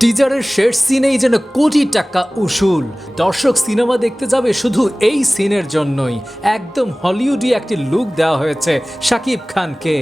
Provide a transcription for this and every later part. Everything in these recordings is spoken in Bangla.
টিজারের শেষ সিনেই যেন কোটি টাকা উসুল। দর্শক সিনেমা দেখতে যাবে শুধু এই সিনের জন্যই। একদম হলিউডি একটি লুক দেওয়া হয়েছে শাকিব খানকে।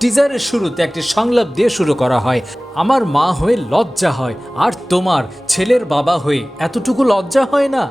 টিজারের শুরুতে একটি সংলাপ দিয়ে শুরু করা হয়। আমার মা হয়ে লজ্জা হয়, আর তোমার ছেলের বাবা হয়ে এতটুকু লজ্জা হয় না?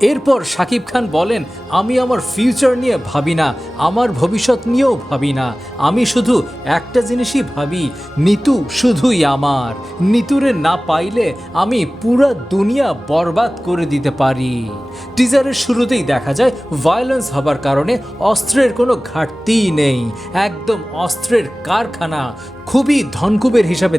এরপর শাকিব খান বলেন, আমি আমার ফিউচার নিয়ে ভাবি না, আমার ভবিষ্যৎ নিয়েও ভাবি না। আমি শুধু একটা জিনিসই ভাবি, নিতু শুধুই আমার। নিতুরে না পাইলে আমি পুরো দুনিয়া বরবাদ করে দিতে পারি। টিজারের শুরুতেই দেখা যায় ভায়োলেন্স হবার কারণে অস্ত্রের কোনো ঘাটতিই নেই, একদম অস্ত্রের কারখানা। খুবই ধনকুবের হিসাবে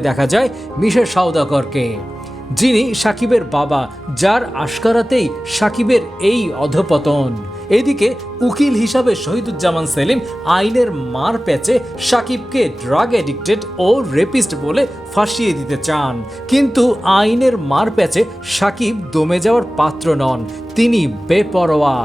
দেখা যায় মিশা সওদাগরকে। যিনি সাকিবের বাবা যার আশকারাতেই সাকিবের এই অধপতন। এদিকে উকিল হিসাবে শহীদুজ্জামান সেলিম আইনের মার প্যাচে সাকিবকে ড্রাগ অ্যাডিক্টেড ও রেপিস্ট বলে ফাঁসিয়ে দিতে চান। কিন্তু আইনের মার প্যাচে সাকিব দমে যাওয়ার পাত্র নন। তিনি বেপরোয়া,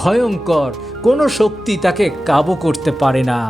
ভয়ঙ্কর, কোনো শক্তি তাকে কাবু করতে পারে না।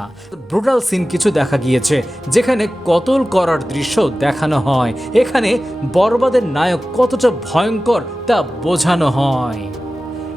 ব্রুটাল সিন কিছু দেখা গিয়েছে, যেখানে কতল করার দৃশ্য দেখানো হয়। এখানে বরবাদের নায়ক কতটা ভয়ঙ্কর তা বোঝানো হয়।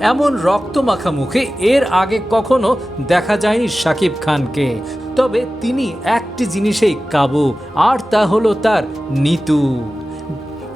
এমন রক্ত মাখা মুখে এর আগে কখনো দেখা যায়নি শাকিব খানকে। তবে তিনি একটি জিনিসেই কাবু, আর তা হলো তার নিতু।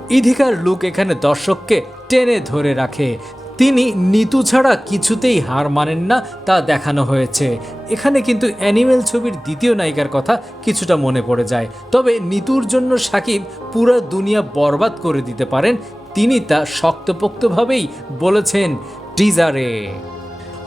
ইধিকার লুক এখানে দর্শককে টেনে ধরে রাখে। তিনি নিতু ছাড়া কিছুতেই হার মানেন না, তা দেখানো হয়েছে। এখানে কিন্তু অ্যানিমেল ছবির দ্বিতীয় নায়িকার কথা কিছুটা মনে পড়ে যায়। তবে নিতুর জন্য সাকিব পুরো দুনিয়া বরবাদ করে দিতে পারেন। তিনি তা শক্তপোক্তভাবেই বলেছেন টিজারে।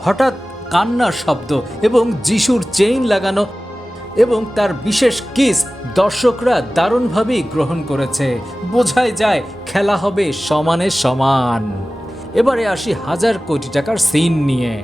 হঠাৎ কান্নার শব্দ এবং যিশুর চেইন লাগানো এবং তার বিশেষ কিস দর্শকরা দারুণভাবেই গ্রহণ করেছে। বোঝাই যায় খেলা হবে সমানে সমান। এবারে আসি হাজার কোটি টাকার সিন নিয়ে।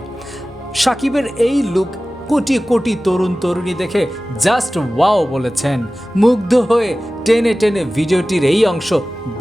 সাকিবের এই লুক কোটি কোটি তরুণ তরুণী দেখে জাস্ট ওয়াও বলেছেন। মুগ্ধ হয়ে টেনে টেনে ভিডিওটির এই অংশ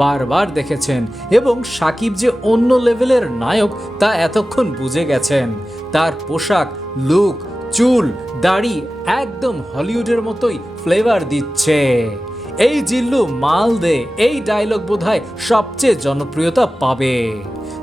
বারবার দেখেছেন এবং সাকিব যে অন্য লেভেলের নায়ক তা এতক্ষণ বুঝে গেছেন। তার পোশাক লুক চুল, দাড়ি একদম হলিউডের মতোই ফ্লেভার দিচ্ছে। এই জিল্লু মাল দে এই ডায়লগ বোধহয় সবচেয়ে জনপ্রিয়তা পাবে।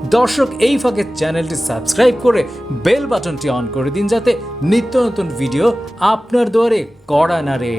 দর্শক, এই ফাঁকে চ্যানেলটি সাবস্ক্রাইব করে বেল বাটনটি অন করে দিন যাতে নিত্য নতুন ভিডিও আপনার দুয়ারে কড়া না রে